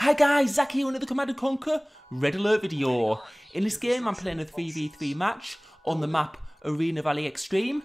Hi guys, Zach here, another Command & Conquer Red Alert video. In this game I'm playing a 3v3 match on the map Arena Valley Extreme.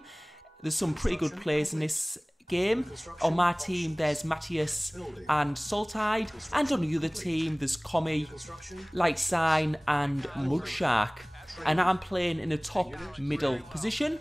There's some pretty good players in this game. On my team there's Matthias and Saltide, and on the other team there's Commie, Light Sign and Mudshark. And I'm playing in the top middle position.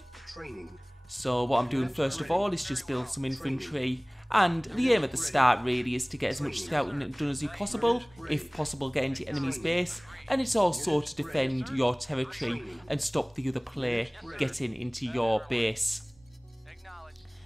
So what I'm doing first of all is just build some infantry and the aim at the start really is to get as much scouting done as you possible, if possible get into enemy's base, and it's also to defend your territory and stop the other player getting into your base.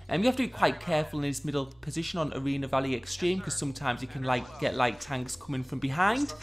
And you have to be quite careful in this middle position on Arena Valley Extreme because sometimes you can like get light tanks coming from behind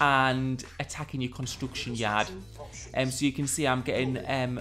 and attacking your construction yard. Um, so you can see I'm getting um,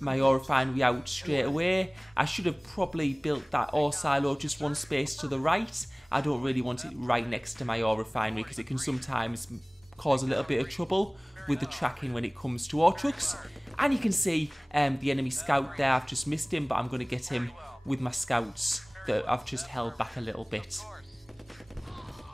my ore refinery out straight away. I should have probably built that ore silo just one space to the right. I don't really want it right next to my ore refinery because it can sometimes cause a little bit of trouble with the tracking when it comes to ore trucks. And you can see um, the enemy scout there, I've just missed him, but I'm going to get him with my scouts that I've just held back a little bit.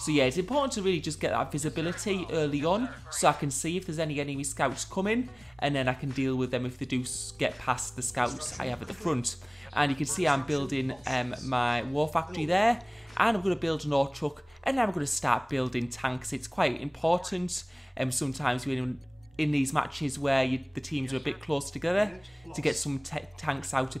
So yeah, it's important to really just get that visibility early on so I can see if there's any enemy scouts coming and then I can deal with them if they do get past the scouts I have at the front. And you can see I'm building um, my war factory there and I'm going to build an ore truck and then I'm going to start building tanks. It's quite important um, sometimes when in these matches where you, the teams are a bit close together to get some tanks out a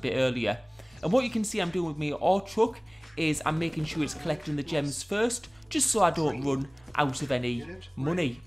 bit earlier. And what you can see I'm doing with my ore truck is I'm making sure it's collecting the gems first just so I don't run out of any money.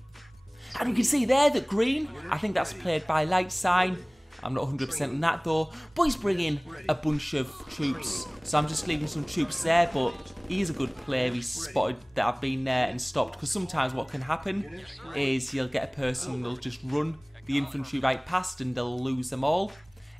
And you can see there that green, I think that's played by Light Sign. I'm not 100% on that though, but he's bringing a bunch of troops. So I'm just leaving some troops there, but he's a good player. He's spotted that I've been there and stopped. Because sometimes what can happen is you'll get a person that'll just run the infantry right past and they'll lose them all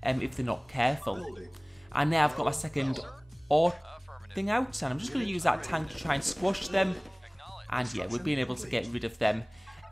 um, if they're not careful. And now I've got my second ore thing out and I'm just going to use that tank to try and squash them and yeah we've been able to get rid of them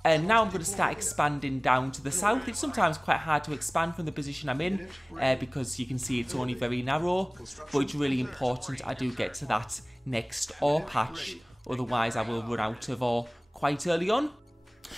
and now I'm going to start expanding down to the south. It's sometimes quite hard to expand from the position I'm in uh, because you can see it's only very narrow. But it's really important I do get to that next ore patch. Otherwise I will run out of ore quite early on.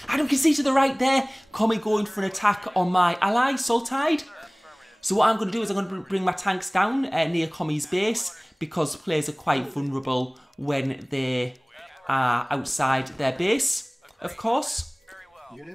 And you can see to the right there, Commie going for an attack on my ally, Saltide. So what I'm going to do is I'm going to bring my tanks down uh, near Commie's base because players are quite vulnerable when they are outside their base, of course.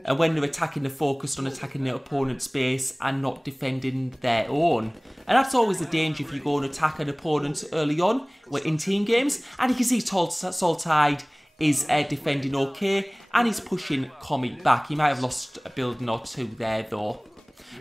And when they're attacking, they're focused on attacking their opponent's base and not defending their own. And that's always a danger if you go and attack an opponent early on in team games. And you can see Saltide is uh, defending okay and he's pushing Commie back. He might have lost a building or two there though.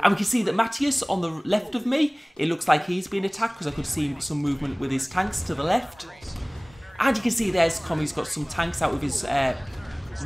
And we can see that Matthias on the left of me, it looks like he's being attacked because I could see some movement with his tanks to the left. And you can see there's Commie's got some tanks out of his uh,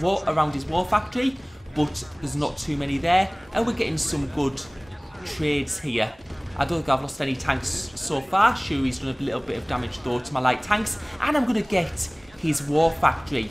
war, around his war factory, but there's not too many there. And we're getting some good trades here. I don't think I've lost any tanks so far. Sure, he's done a little bit of damage though to my light tanks. And I'm going to get his war factory.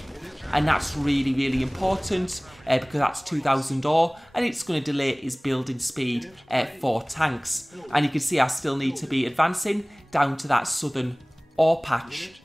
And that's really, really important uh, because that's 2000 ore and it's going to delay his building speed uh, for tanks. And you can see I still need to be advancing down to that southern ore patch.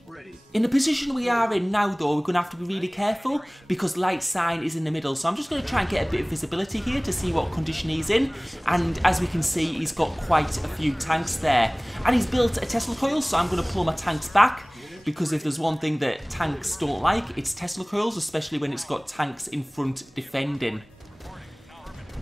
In the position we are in now though, we're going to have to be really careful because light sign is in the middle. So I'm just going to try and get a bit of visibility here to see what condition he's in. And as we can see, he's got quite a few tanks there. And he's built a Tesla coil, so I'm going to pull my tanks back because if there's one thing that tanks don't like, it's Tesla coils, especially when it's got tanks in front defending.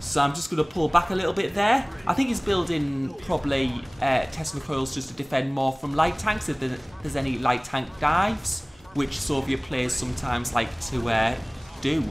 So I'm just going to pull back a little bit there. I think he's building probably uh, Tesla coils just to defend more from light tanks if there's any light tank dives, which Soviet players sometimes like to uh, do.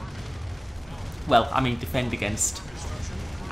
Well, I mean defend against.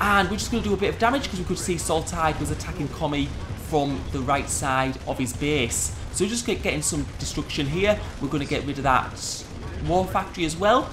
And we're just going to do a bit of damage because we could see Saltide was attacking Commie from the right side of his base. So just getting some destruction here. We're going to get rid of that war factory as well.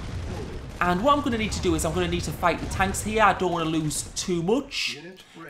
And what I'm going to need to do is I'm going to need to fight the tanks here. I don't want to lose too much.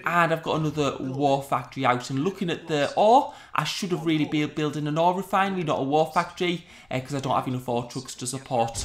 And I've got another war factory out. And looking at the ore, I should have really been building an ore refinery, not a war factory. Because uh, I don't have enough ore trucks to support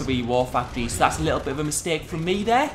three war factories. So that's a little bit of a mistake from me there.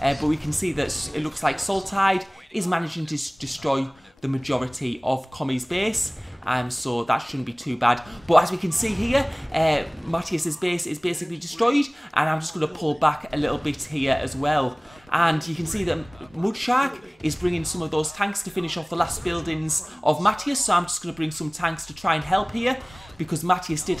Uh, but we can see that it looks like Saltide is managing to destroy the majority of Commie's base um, so that shouldn't be too bad. But as we can see here, uh, Matthias's base is basically destroyed, and I'm just going to pull back a little bit here as well. And you can see that Mudshark is bringing some of those tanks to finish off the last buildings of Matthias, so I'm just going to bring some tanks to try and help here because Matthias did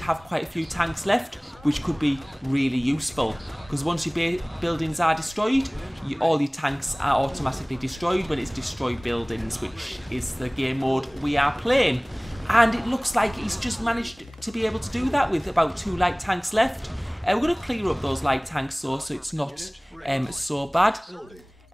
have quite a few tanks left, which could be really useful. Because once your buildings are destroyed, you, all your tanks are automatically destroyed when it's destroyed buildings, which is the game mode we are playing. And it looks like he's just managed to be able to do that with about two light tanks left. Uh, we're going to clear up those light tanks so it's not um, so bad.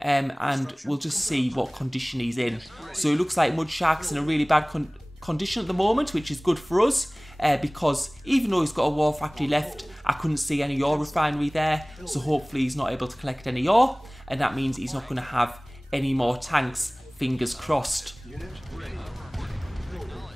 Um, and we'll just see what condition he's in. So it looks like Mudshark's in a really bad con condition at the moment, which is good for us. Uh, because even though he's got a war factory left, I couldn't see any ore refinery there. So hopefully he's not able to collect any ore. And that means he's not going to have any more tanks. Fingers crossed.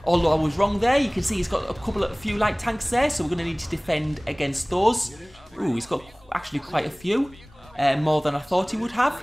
Although I was wrong there, you can see he's got a couple of a few light tanks there, so we're going to need to defend against those. Ooh, he's got actually quite a few, uh, more than I thought he would have.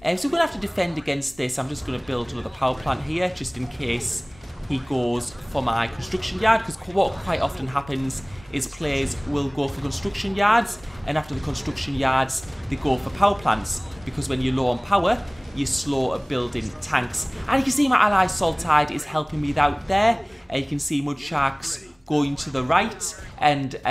Uh, so we're going to have to defend against this. I'm just going to build another power plant here, just in case he goes for my construction yard, because what quite often happens is players will go for construction yards, and after the construction yards, they go for power plants, because when you're low on power, you're slow at building tanks. And you can see my ally Saltide is helping me out there. And you can see Mudsharks going to the right and uh,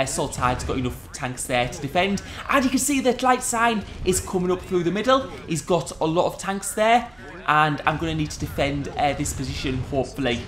Saltide's got enough tanks there to defend. And you can see that Light Sign is coming up through the middle. He's got a lot of tanks there and I'm going to need to defend uh, this position hopefully.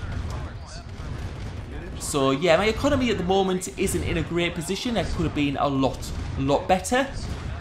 So yeah, my economy at the moment isn't in a great position. It could have been a lot, lot better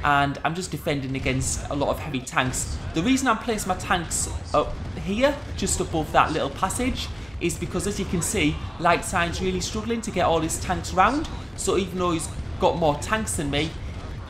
and I'm just defending against a lot of heavy tanks. The reason I'm placing my tanks up here, just above that little passage, is because as you can see, Light Sign's really struggling to get all his tanks round. So even though he's got more tanks than me,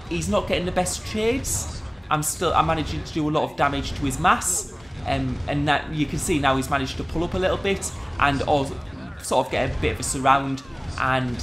he's not getting the best trades. I'm still, I'm managing to do a lot of damage to his mass. Um, and that you can see now he's managed to pull up a little bit and also sort of get a bit of a surround and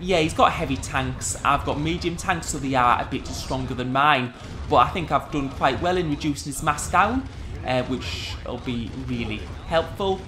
yeah, he's got heavy tanks. I've got medium tanks, so they are a bit stronger than mine. But I think I've done quite well in reducing his mass down, uh, which will be really helpful.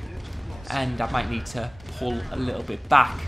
And I might need to pull a little bit back.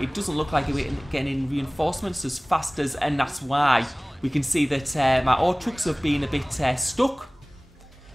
It doesn't look like we're getting reinforcements as fast as, and that's why we can see that uh, my ore trucks have been a bit uh, stuck.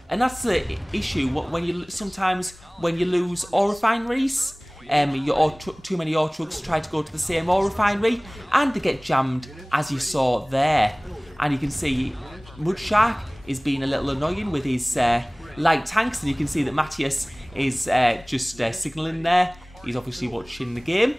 And that's the issue when you sometimes when you lose ore refineries um, your too many oil trucks try to go to the same oil refinery and they get jammed as you saw there. And you can see Mudshark is being a little annoying with his uh, light tanks and you can see that Matthias is uh, just uh, signalling there. He's obviously watching the game.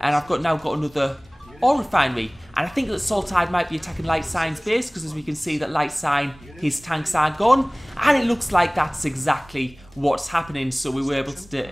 And I've got now got another oil refinery. And I think that Saltide might be attacking Light Sign's base because as we can see that Light Sign, his tanks are gone. And it looks like that's exactly what's happening. So we were able to do,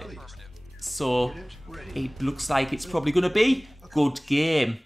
so it looks like it's probably going to be good game.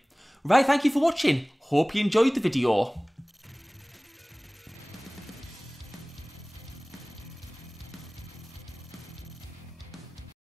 Right, thank you for watching. Hope you enjoyed the video.